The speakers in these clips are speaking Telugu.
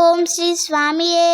ఓం శ్రీ స్వామియే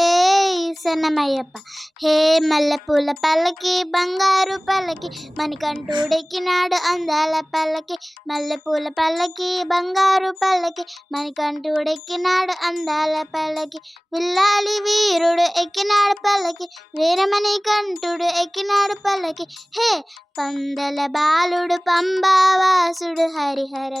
ఈశనమయ్యప్ప. హే మల్లెపూల పల్లకి బంగారు పల్లకి మణికంఠుడెక్కినాడు అందాల పల్లకి మల్లెపూల పల్లకి బంగారు పల్లకి మణికంఠుడెక్కినాడు అందాల పల్లకి విల్లాలి వీరుడు ఎక్కినాడు పల్లకి వీరమణి కంఠుడు ఎక్కినాడు పల్లకి. హే పందల బాలుడు పంబావాసు హరిహర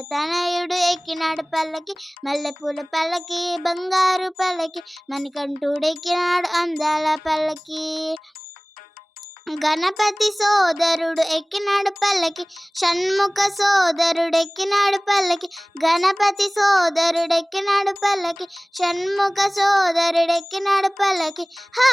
తనయుడు ఎక్కినాడు పల్లకి మల్లెపూల పల్లకి బంగారు పల్లకి మణికంఠుడు ఎక్కినాడు అందాల పల్లకి. గణపతి సోదరుడు ఎక్కినాడు పల్లకి షణ్ముఖ సోదరుడు ఎక్కినాడు పల్లకి గణపతి సోదరుడు ఎక్కినాడు పల్లకి షణ్ముఖ సోదరుడు ఎక్కినాడు పల్లకి. హా!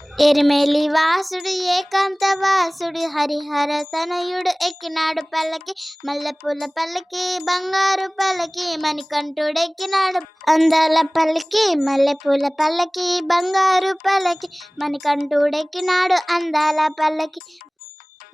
ఎరిమేలి వాసుడు ఏకాంత వాసుడు హరిహర తనయుడు ఎక్కినాడు పల్లకి మల్లెపూల పల్లకి బంగారు పల్లకి మణికంఠుడు ఎక్కినాడు అందాల పల్లకి మల్లెపూల పల్లకి బంగారు పల్లకి మణికంఠుడు ఎక్కినాడు అందాల పల్లకి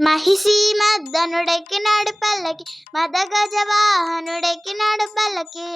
మహిషి మద్దనుడెక్కినాడు పల్లకి మదగజ వాహనుడెక్కినాడు పల్లకి.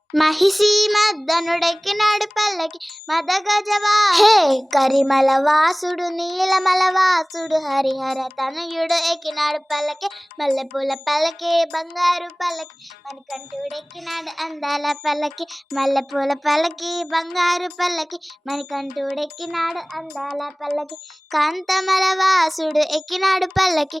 మహిషి మద్దనుడెక్కినాడు పల్లకి మదగజవా. హే! కరిమల వాసుడు నీలమల వాసుడు హరిహర తనయుడు ఎక్కినాడు పల్లకి మల్లెపూల పల్లకి బంగారు పల్లకి మణికంఠుడెక్కినాడు అందాల పల్లకి మల్లెపూల పల్లకి బంగారు పల్లకి మణికంఠుడెక్కినాడు అందాల పల్లకి కాంతమల వాసుడు ఎక్కినాడు పల్లకి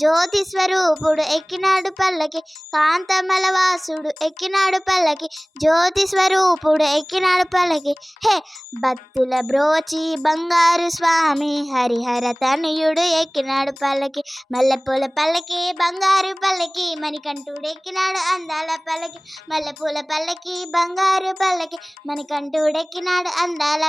జ్యోతి స్వరూపుడు ఎక్కినాడు పల్లకి కాంతమల వాసుడు ఎక్కినాడు పల్లకి జ్యోతి స్వరూపుడు ఎక్కినాడు పల్లకి. హే భక్తుల బ్రోచి బంగారు స్వామి హరిహర తనయుడు ఎక్కినాడు పల్లకి. మల్లెపూల పల్లకి బంగారు పల్లకి మణికంఠుడు ఎక్కినాడు అందాల పల్లకి. మల్లెపూల పల్లకి బంగారు పల్లకి మణికంఠుడు ఎక్కినాడు అందాల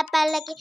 పల్లకి.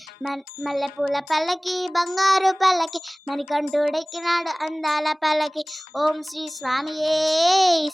మల్లెపూల పల్లకి బంగారు పల్లకి మణికంఠుడు ఎక్కినాడు అందాల పల్లకి. ఓం శ్రీ స్వామియే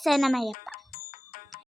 శనమయ్యప్ప.